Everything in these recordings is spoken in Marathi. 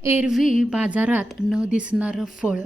एरवी बाजारात न दिसणारं फळ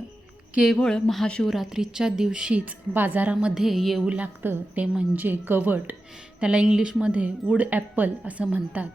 केवळ महाशिवरात्रीच्या दिवशीच बाजारामध्ये येऊ लागतं ते म्हणजे कवट. त्याला इंग्लिशमध्ये वूड ॲपल असं म्हणतात.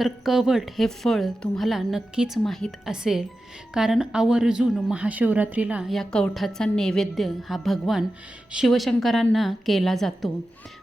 तर कवट हे फळ तुम्हाला नक्कीच माहीत असेल कारण आवर्जून महाशिवरात्रीला या कवठाचा नैवेद्य हा भगवान शिवशंकरांना केला जातो.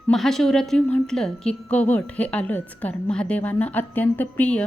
महाशिवरात्री म्हटलं की कवट हे आलंच कारण महादेवांना अत्यंत प्रिय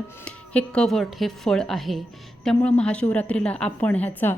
हे कवट हे फळ आहे. त्यामुळं महाशिवरात्रीला आपण ह्याचा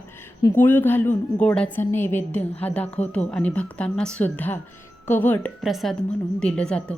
गुळ घालून गोडाचा नैवेद्य हा दाखवतो आणि भक्तांना सुद्धा कवट प्रसाद म्हणून दिलं जातं.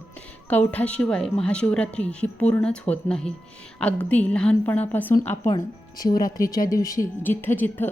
कवठाशिवाय महाशिवरात्री ही पूर्णच होत नाही. अगदी लहानपणापासून आपण शिवरात्रीच्या दिवशी जिथं जिथं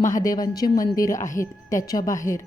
महादेवांचे मंदिरं आहेत त्याच्या बाहेर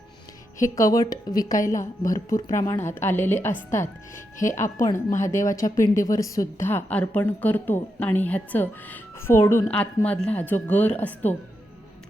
हे कवट विकायला भरपूर प्रमाणात आलेले असतात. हे आपण महादेवाच्या पिंडीवर सुद्धा अर्पण करतो आणि ह्याचं फोडून आतमधला जो गर असतो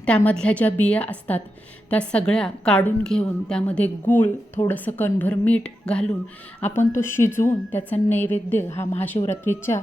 त्यामधल्या ज्या बिया असतात त्या सगळ्या काढून घेऊन त्यामध्ये गूळ थोडंसं कणभर मीठ घालून आपण तो शिजवून त्याचा नैवेद्य हा महाशिवरात्रीच्या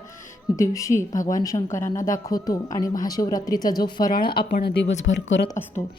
दिवशी भगवान शंकरांना दाखवतो आणि महाशिवरात्रीचा जो फराळ आपण दिवसभर करत असतो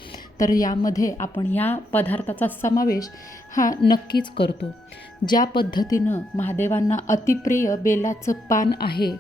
तर यामध्ये आपण या पदार्थाचा समावेश हा नक्कीच करतो. ज्या पद्धतीनं महादेवांना अतिप्रिय बेलाचं पान आहे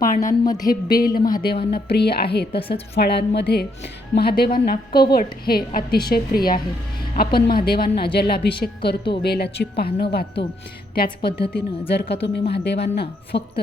पानांमध्ये बेल महादेवांना प्रिय आहे तसंच फळांमध्ये महादेवांना कवट हे अतिशय प्रिय आहे. आपण महादेवांना जलाभिषेक करतो बेलाची पानं वाहतो. त्याच पद्धतीनं जर का तुम्ही महादेवांना फक्त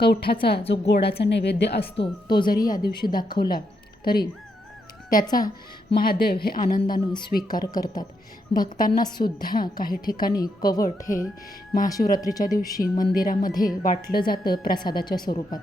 कवठाचा जो गोडाचा नैवेद्य असतो तो जरी या दिवशी दाखवला तरी त्याचा महादेव हे आनंदानं स्वीकार करतात. भक्तांना सुद्धा काही ठिकाणी कवट हे महाशिवरात्रीच्या दिवशी मंदिरामध्ये वाटलं जातं प्रसादाच्या स्वरूपात.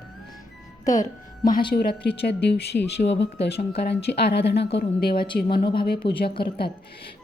तर महाशिवरात्रीच्या दिवशी शिवभक्त शंकरांची आराधना करून देवाची मनोभावे पूजा करतात.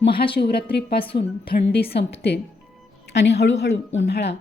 महाशिवरात्रीपासून थंडी संपते आणि हळूहळू उन्हाळा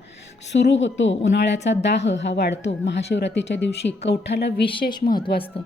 सुरू होतो. उन्हाळ्याचा दाह हा वाढतो. महाशिवरात्रीच्या दिवशी कवठाला विशेष महत्त्व असतं.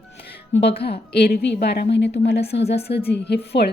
बघा एरवी बारा महिने तुम्हाला सहजासहजी हे फळ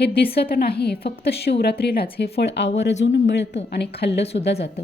हे दिसत नाही. फक्त शिवरात्रीलाच हे फळ आवर्जून मिळतं आणि खाल्लंसुद्धा जातं.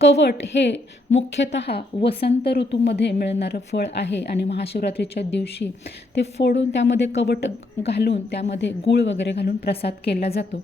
कवट हे मुख्यतः वसंत ऋतूमध्ये मिळणारं फळ आहे आणि महाशिवरात्रीच्या दिवशी ते फोडून त्यामध्ये कवट घालून त्यामध्ये गूळ वगैरे घालून प्रसाद केला जातो.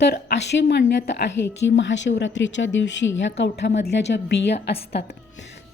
तर अशी मान्यता आहे की महाशिवरात्रीच्या दिवशी ह्या कवठामधल्या ज्या बिया असतात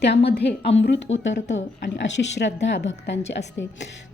त्यामध्ये अमृत उतरतं आणि अशी श्रद्धा भक्तांची असते.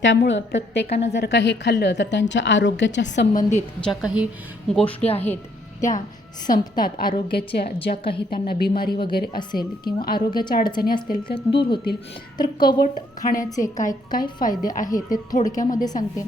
त्यामुळं प्रत्येकानं जर का हे खाल्लं तर त्यांच्या आरोग्याच्या संबंधित ज्या काही गोष्टी आहेत त्या संपतात. आरोग्याच्या ज्या काही त्यांना बिमारी वगैरे असेल किंवा आरोग्याच्या अडचणी असतील त्या दूर होतील. तर कवट खाण्याचे काय काय फायदे आहेत ते थोडक्यामध्ये सांगते.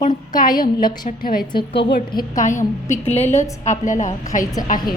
पण कायम लक्षात ठेवायचं कवट हे कायम पिकलेलंच आपल्याला खायचं आहे.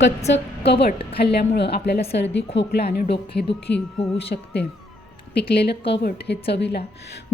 कच्चं कवट खाल्ल्यामुळं आपल्याला सर्दी खोकला आणि डोकेदुखी होऊ शकते. पिकलेलं कवट हे चवीला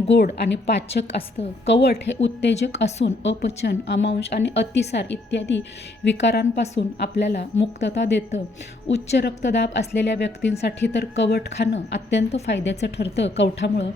गोड आणि पाचक असतं. कवट हे उत्तेजक असून अपचन अमांश आणि अतिसार इत्यादी विकारांपासून आपल्याला मुक्तता देतं. उच्च रक्तदाब असलेल्या व्यक्तींसाठी तर कवट खाणं अत्यंत फायद्याचं ठरतं कवठामुळं.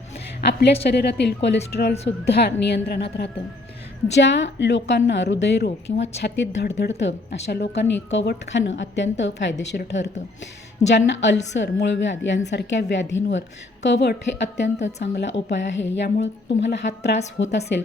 आपल्या शरीरातील कोलेस्ट्रॉलसुद्धा नियंत्रणात राहतं. ज्या लोकांना हृदयरोग किंवा छातीत धडधडतं अशा लोकांनी कवट खाणं अत्यंत फायदेशीर ठरतं. ज्यांना अल्सर मूळव्याध यांसारख्या व्याधींवर कवट हे अत्यंत चांगला उपाय आहे यामुळं तुम्हाला हा त्रास होत असेल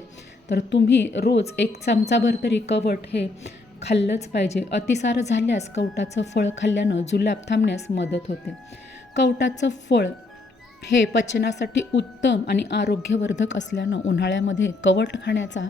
तर तुम्ही रोज एक चमचाभर तरी कवट हे खाल्लंच पाहिजे. अतिसार झाल्यास कवटाचं फळ खाल्ल्यानं जुलाब थांबण्यास मदत होते. कवटाचं फळ हे पचनासाठी उत्तम आणि आरोग्यवर्धक असल्यानं उन्हाळ्यामध्ये कवट खाण्याचा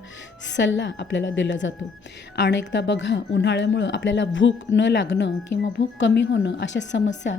सल्ला आपल्याला दिला जातो. अनेकदा बघा उन्हाळ्यामुळं आपल्याला भूक न लागणं किंवा भूक कमी होणं अशा समस्या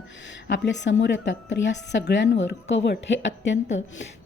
आपल्यासमोर येतात. तर ह्या सगळ्यांवर कवट हे अत्यंत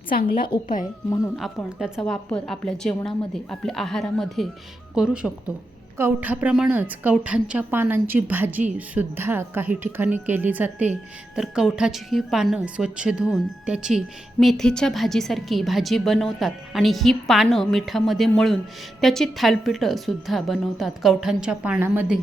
चांगला उपाय म्हणून आपण त्याचा वापर आपल्या जेवणामध्ये आपल्या आहारामध्ये करू शकतो. कवठाप्रमाणेच कवठांच्या पानांची भाजीसुद्धा काही ठिकाणी केली जाते. तर कवठाची ही पानं स्वच्छ धुवून त्याची मेथीच्या भाजीसारखी भाजी बनवतात आणि ही पानं मिठामध्ये मळून त्याची थालपिठंसुद्धा बनवतात कवठांच्या पानामध्ये.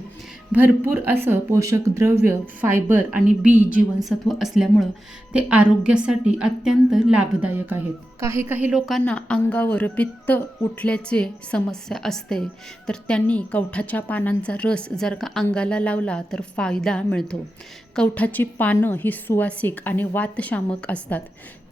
भरपूर असं पोषक द्रव्य फायबर आणि बी जीवनसत्व असल्यामुळं ते आरोग्यासाठी अत्यंत लाभदायक आहेत. काही काही लोकांना अंगावर पित्त उठल्याचे समस्या असते तर त्यांनी कवठाच्या पानांचा रस जर का अंगाला लावला तर फायदा मिळतो. कवठाची पानं ही सुवासिक आणि वातशामक असतात.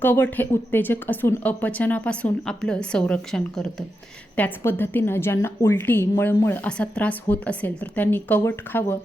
कवट हे उत्तेजक असून अपचनापासून आपलं संरक्षण करतं. त्याच पद्धतीनं ज्यांना उलटी मळमळ असा त्रास होत असेल तर त्यांनी कवट खावं.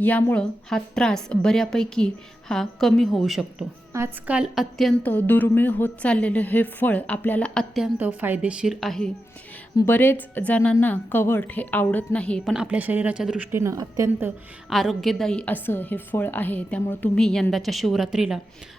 यामुळं हा त्रास बऱ्यापैकी हा कमी होऊ शकतो. आजकाल अत्यंत दुर्मिळ होत चाललेलं हे फळ आपल्याला अत्यंत फायदेशीर आहे. बरेच जणांना कवट हे आवडत नाही पण आपल्या शरीराच्या दृष्टीनं अत्यंत आरोग्यदायी असं हे फळ आहे. त्यामुळे तुम्ही यंदाच्या शिवरात्रीला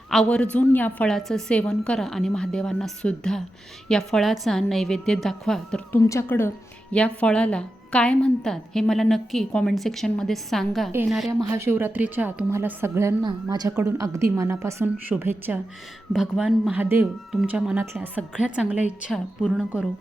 आवर्जून या फळाचं सेवन करा आणि महादेवांना सुद्धा या फळाचा नैवेद्य दाखवा. तर तुमच्याकडं या फळाला काय म्हणतात हे मला नक्की कॉमेंट सेक्शनमध्ये सांगा. येणाऱ्या महाशिवरात्रीच्या तुम्हाला सगळ्यांना माझ्याकडून अगदी मनापासून शुभेच्छा. भगवान महादेव तुमच्या मनातल्या सगळ्या चांगल्या इच्छा पूर्ण करू.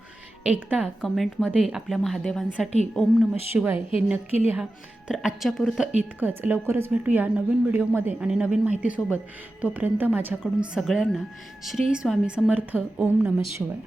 एकदा कमेंटमध्ये आपल्या महादेवांसाठी ओम नम शिवाय हे नक्की लिहा. तर आजच्यापुरतं इतकंच. लवकरच भेटूया नवीन व्हिडिओमध्ये आणि नवीन माहितीसोबत. तोपर्यंत माझ्याकडून सगळ्यांना श्री स्वामी समर्थ. ओम नम शिवाय.